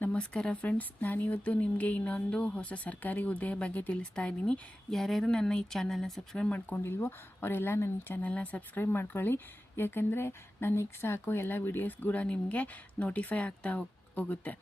ನಮಸ್ಕಾರ ಫ್ರೆಂಡ್ಸ್ ನಾನಿವತ್ತು ನಿಮಗೆ ಇನ್ನೊಂದು ಹೊಸ ಸರ್ಕಾರಿ ಹುದ್ದೆಯ ಬಗ್ಗೆ ತಿಳಿಸ್ತಾ ಇದ್ದೀನಿ. ಯಾರ್ಯಾರು ನನ್ನ ಈ ಚಾನಲ್ನ ಸಬ್ಸ್ಕ್ರೈಬ್ ಮಾಡ್ಕೊಂಡಿಲ್ವೋ ಅವರೆಲ್ಲ ನನ್ನ ಚಾನಲ್ನ ಸಬ್ಸ್ಕ್ರೈಬ್ ಮಾಡ್ಕೊಳ್ಳಿ. ಯಾಕಂದರೆ ನಾನು ಈಗ ಸಾಕೋ ಎಲ್ಲ ವೀಡಿಯೋಸ್ ಕೂಡ ನಿಮಗೆ ನೋಟಿಫೈ ಆಗ್ತಾ ಹೋಗ್- ಹೋಗುತ್ತೆ.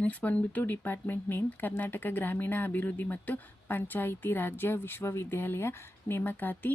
ನೆಕ್ಸ್ಟ್ ಬಂದುಬಿಟ್ಟು ಡಿಪಾರ್ಟ್ಮೆಂಟ್ ನೇಮ್ ಕರ್ನಾಟಕ ಗ್ರಾಮೀಣ ಅಭಿವೃದ್ಧಿ ಮತ್ತು ಪಂಚಾಯಿತಿ ರಾಜ್ಯ ವಿಶ್ವವಿದ್ಯಾಲಯ ನೇಮಕಾತಿ.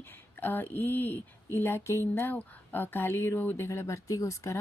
ಈ ಇಲಾಖೆಯಿಂದ ಖಾಲಿ ಇರುವ ಹುದ್ದೆಗಳ ಭರ್ತಿಗೋಸ್ಕರ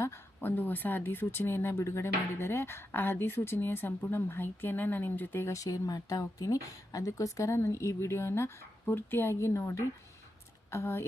ಒಂದು ಹೊಸ ಅಧಿಸೂಚನೆಯನ್ನು ಬಿಡುಗಡೆ ಮಾಡಿದ್ದಾರೆ. ಆ ಅಧಿಸೂಚನೆಯ ಸಂಪೂರ್ಣ ಮಾಹಿತಿಯನ್ನು ನಾನು ನಿಮ್ಮ ಜೊತೆ ಈಗ ಶೇರ್ ಮಾಡ್ತಾ ಹೋಗ್ತೀನಿ. ಅದಕ್ಕೋಸ್ಕರ ನಾನು ಈ ವಿಡಿಯೋನ ಪೂರ್ತಿಯಾಗಿ ನೋಡಿ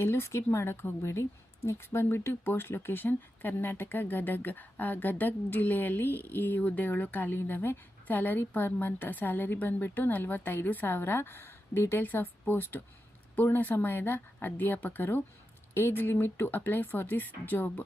ಎಲ್ಲೂ ಸ್ಕಿಪ್ ಮಾಡೋಕ್ಕೆ ಹೋಗಬೇಡಿ. ನೆಕ್ಸ್ಟ್ ಬಂದುಬಿಟ್ಟು ಪೋಸ್ಟ್ ಲೊಕೇಶನ್ ಕರ್ನಾಟಕ, ಗದಗ್. ಗದಗ್ ಜಿಲ್ಲೆಯಲ್ಲಿ ಈ ಹುದ್ದೆಗಳು ಖಾಲಿ ಇದ್ದಾವೆ ಸ್ಯಾಲರಿ ಪರ್ ಮಂತ್ ಸ್ಯಾಲರಿ ಬಂದುಬಿಟ್ಟು ನಲವತ್ತೈದು ಸಾವಿರ. ಡೀಟೇಲ್ಸ್ ಆಫ್ ಪೋಸ್ಟ್ ಪೂರ್ಣ ಸಮಯದ ಅಧ್ಯಾಪಕರು. Age limit to apply for this job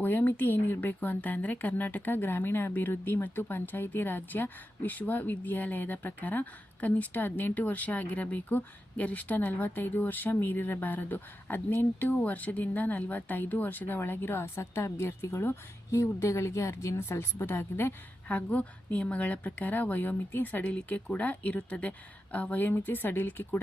ವಯೋಮಿತಿ ಏನಿರಬೇಕು ಅಂತ ಅಂದರೆ ಕರ್ನಾಟಕ ಗ್ರಾಮೀಣ ಅಭಿವೃದ್ಧಿ ಮತ್ತು ಪಂಚಾಯಿತಿ ರಾಜ್ಯ ವಿಶ್ವವಿದ್ಯಾಲಯದ ಪ್ರಕಾರ ಕನಿಷ್ಠ ಹದಿನೆಂಟು ವರ್ಷ ಆಗಿರಬೇಕು. ಗರಿಷ್ಠ ನಲವತ್ತೈದು ವರ್ಷ ಮೀರಿರಬಾರದು. ಹದಿನೆಂಟು ವರ್ಷದಿಂದ ನಲವತ್ತೈದು ವರ್ಷದ ಒಳಗಿರೋ ಆಸಕ್ತ ಅಭ್ಯರ್ಥಿಗಳು ಈ ಹುದ್ದೆಗಳಿಗೆ ಅರ್ಜಿಯನ್ನು ಸಲ್ಲಿಸಬಹುದಾಗಿದೆ. ಹಾಗೂ ನಿಯಮಗಳ ಪ್ರಕಾರ ವಯೋಮಿತಿ ಸಡಿಲಿಕೆ ಕೂಡ ಇರುತ್ತದೆ. ವಯೋಮಿತಿ ಸಡಿಲಿಕೆ ಕೂಡ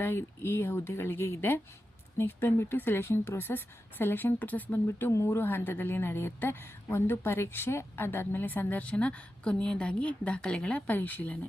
ಈ- ಈ ಹುದ್ದೆಗಳಿಗೆ ಇದೆ. ನೆಕ್ಸ್ಟ್ ಬಂದುಬಿಟ್ಟು ಸೆಲೆಕ್ಷನ್ ಪ್ರೋಸೆಸ್ ಸೆಲೆಕ್ಷನ್ ಪ್ರೋಸೆಸ್ ಬಂದುಬಿಟ್ಟು ಮೂರು ಹಂತದಲ್ಲಿ ನಡೆಯುತ್ತೆ. ಒಂದು ಪರೀಕ್ಷೆ, ಅದಾದಮೇಲೆ ಸಂದರ್ಶನ, ಕೊನೆಯದಾಗಿ ದಾಖಲೆಗಳ ಪರಿಶೀಲನೆ.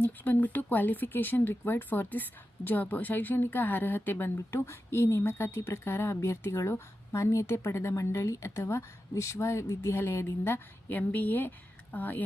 ನೆಕ್ಸ್ಟ್ ಬಂದುಬಿಟ್ಟು qualification required for this job ಶೈಕ್ಷಣಿಕ ಅರ್ಹತೆ ಬಂದುಬಿಟ್ಟು ಈ ನೇಮಕಾತಿ ಪ್ರಕಾರ ಅಭ್ಯರ್ಥಿಗಳು ಮಾನ್ಯತೆ ಪಡೆದ ಮಂಡಳಿ ಅಥವಾ ವಿಶ್ವವಿದ್ಯಾಲಯದಿಂದ M B A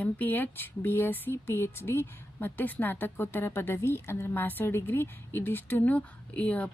M P H B S C P H D ಮತ್ತು ಸ್ನಾತಕೋತ್ತರ ಪದವಿ, ಅಂದರೆ ಮಾಸ್ಟರ್ ಡಿಗ್ರಿ ಇದಿಷ್ಟನ್ನು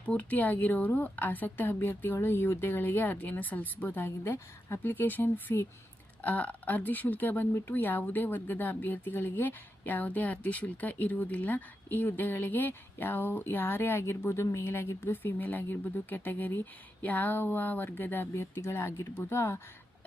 ಪೂರ್ತಿಯಾಗಿರೋರು ಆಸಕ್ತ ಅಭ್ಯರ್ಥಿಗಳು ಈ ಹುದ್ದೆಗಳಿಗೆ ಅರ್ಜಿಯನ್ನು ಸಲ್ಲಿಸ್ಬೋದಾಗಿದೆ ಅಪ್ಲಿಕೇಶನ್ ಫೀ ಅರ್ಜಿ ಶುಲ್ಕ ಬಂದ್ಬಿಟ್ಟು ಯಾವುದೇ ವರ್ಗದ ಅಭ್ಯರ್ಥಿಗಳಿಗೆ ಯಾವುದೇ ಅರ್ಜಿ ಶುಲ್ಕ ಇರುವುದಿಲ್ಲ. ಈ ಹುದ್ದೆಗಳಿಗೆ ಯಾವ, ಯಾರೇ ಆಗಿರ್ಬೋದು ಮೇಲ್ ಆಗಿರ್ಬೋದು ಫಿಮೇಲ್ ಆಗಿರ್ಬೋದು ಕ್ಯಾಟಗರಿ ಯಾವ ವರ್ಗದ ಅಭ್ಯರ್ಥಿಗಳಾಗಿರ್ಬೋದು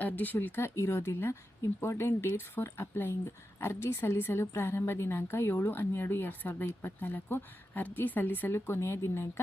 ಅರ್ಜಿ ಶುಲ್ಕ ಇರೋದಿಲ್ಲ. ಇಂಪಾರ್ಟೆಂಟ್ ಡೇಟ್ಸ್ ಫಾರ್ ಅಪ್ಲೈಯಿಂಗ್ ಅರ್ಜಿ ಸಲ್ಲಿಸಲು ಪ್ರಾರಂಭ ದಿನಾಂಕ ಏಳು ಹನ್ನೆರಡು ಎರಡು ಸಾವಿರದ ಇಪ್ಪತ್ತ್ನಾಲ್ಕು ಅರ್ಜಿ ಸಲ್ಲಿಸಲು ಕೊನೆಯ ದಿನಾಂಕ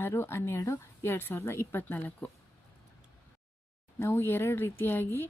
ಆರು ಹನ್ನೆರಡು ಎರಡು ಸಾವಿರದ ಇಪ್ಪತ್ತ್ನಾಲ್ಕು ನಾವು ಎರಡು ರೀತಿಯಾಗಿ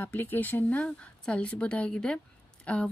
ಅಪ್ಲಿಕೇಶನ್ನ ಸಲ್ಲಿಸ್ಬೋದಾಗಿದೆ ಆ,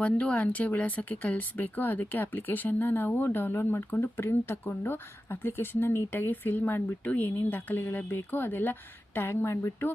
ಒಂದು ಅಂಚೆ ವಿಳಾಸಕ್ಕೆ ಕಳಿಸ್ಬೇಕು. ಅದಕ್ಕೆ ಅಪ್ಲಿಕೇಶನ್ನ ನಾವು ಡೌನ್ಲೋಡ್ ಮಾಡಿಕೊಂಡು ಪ್ರಿಂಟ್ ತಗೊಂಡು ಅಪ್ಲಿಕೇಶನ್ನ ನೀಟಾಗಿ ಫಿಲ್ ಮಾಡಿಬಿಟ್ಟು ಏನೇನು ದಾಖಲೆಗಳು ಬೇಕೋ ಅದೆಲ್ಲ ಟ್ಯಾಗ್ ಮಾಡಿಬಿಟ್ಟು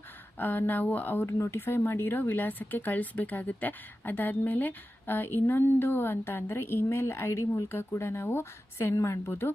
ನಾವು ಅವ್ರು ನೋಟಿಫೈ ಮಾಡಿರೋ ವಿಳಾಸಕ್ಕೆ ಕಳಿಸ್ಬೇಕಾಗುತ್ತೆ. ಅದಾದಮೇಲೆ ಇನ್ನೊಂದು ಅಂತ ಅಂದರೆ ಇಮೇಲ್ ಐ ಡಿ ಮೂಲಕ ಕೂಡ ನಾವು ಸೆಂಡ್ ಮಾಡ್ಬೋದು.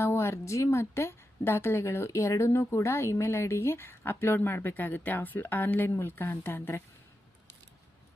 ನಾವು ಅರ್ಜಿ ಮತ್ತು ದಾಖಲೆಗಳು ಎರಡನ್ನೂ ಕೂಡ ಇಮೇಲ್ ಐ ಡಿಗೆ ಅಪ್ಲೋಡ್ ಮಾಡಬೇಕಾಗುತ್ತೆ ಆಫ್ ಆನ್ಲೈನ್ ಮೂಲಕ ಅಂತ ಅಂದರೆ.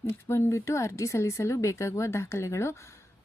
ನೆಕ್ಸ್ಟ್ ಬಂದುಬಿಟ್ಟು ಅರ್ಜಿ ಸಲ್ಲಿಸಲು ಬೇಕಾಗುವ ದಾಖಲೆಗಳು.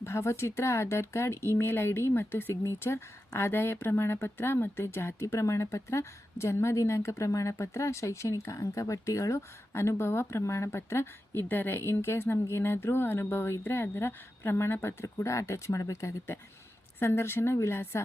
ಭಾವಚಿತ್ರ, Aadhaar card, email I D ಮತ್ತು ಸಿಗ್ನೇಚರ್, ಆದಾಯ ಪ್ರಮಾಣಪತ್ರ ಮತ್ತು ಜಾತಿ ಪ್ರಮಾಣಪತ್ರ, ಜನ್ಮ ದಿನಾಂಕ ಪ್ರಮಾಣಪತ್ರ, ಶೈಕ್ಷಣಿಕ ಅಂಕಪಟ್ಟಿಗಳು ಅನುಭವ ಪ್ರಮಾಣಪತ್ರ ಇದ್ದರೆ. ಇನ್ ಕೇಸ್ ನಮಗೇನಾದರೂ ಅನುಭವ ಇದ್ದರೆ ಅದರ ಪ್ರಮಾಣಪತ್ರ ಕೂಡ ಅಟ್ಯಾಚ್ ಮಾಡಬೇಕಾಗುತ್ತೆ. ಸಂದರ್ಶನ ವಿಳಾಸ.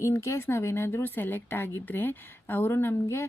ಇನ್ ಕೇಸ್ ನಾವೇನಾದರೂ ಸೆಲೆಕ್ಟ್ ಆಗಿದ್ದರೆ ಅವರು ನಮಗೆ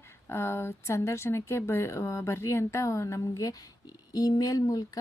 ಸಂದರ್ಶನಕ್ಕೆ ಬರ್ರಿ ಅಂತ ನಮಗೆ ಇಮೇಲ್ ಮೂಲಕ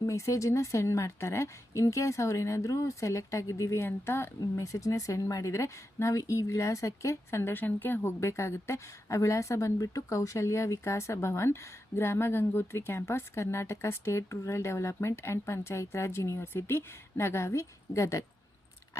ಮೆಸೇಜನ್ನು ಸೆಂಡ್ ಮಾಡ್ತಾರೆ. ಇನ್ ಕೇಸ್ ಅವ್ರೇನಾದರೂ ಸೆಲೆಕ್ಟ್ ಆಗಿದ್ದೀವಿ ಅಂತ ಮೆಸೇಜನ್ನ ಸೆಂಡ್ ಮಾಡಿದರೆ ನಾವು ಈ ವಿಳಾಸಕ್ಕೆ, ಸಂದರ್ಶನಕ್ಕೆ ಹೋಗಬೇಕಾಗುತ್ತೆ. ಆ ವಿಳಾಸ ಬಂದುಬಿಟ್ಟು Kaushalya Vikasa Bhavan, Grama Gangotri campus, Karnataka State Rural Development and Panchayat Raj University, Nagavi, Gadag.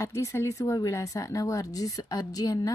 ಅರ್ಜಿ ಸಲ್ಲಿಸುವ ವಿಳಾಸ, ನಾವು ಅರ್ಜಿ ಅರ್ಜಿಯನ್ನು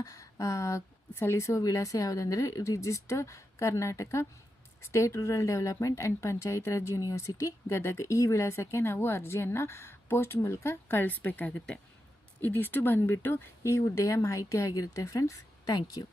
ಸಲ್ಲಿಸುವ ವಿಳಾಸ ಯಾವುದಂದರೆ register Karnataka State Rural Development and Panchayat Raj University Gadag. ಈ ವಿಳಾಸಕ್ಕೆ ನಾವು ಅರ್ಜಿಯನ್ನು ಪೋಸ್ಟ್ ಮೂಲಕ ಕಳಿಸ್ಬೇಕಾಗುತ್ತೆ. ಇದಿಷ್ಟು ಬಂದುಬಿಟ್ಟು ಈ ಹುದ್ದೆಯ ಮಾಹಿತಿ ಆಗಿರುತ್ತೆ ಫ್ರೆಂಡ್ಸ್ ಥ್ಯಾಂಕ್ ಯು